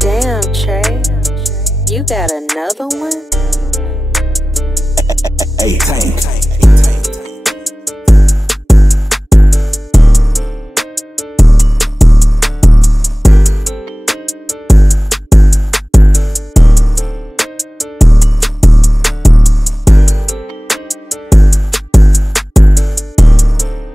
Damn, Trey. You got another one? Hey, Tank.